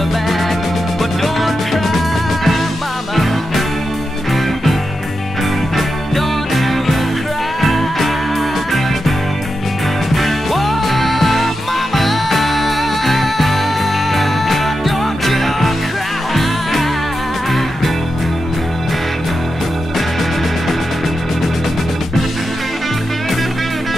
the back.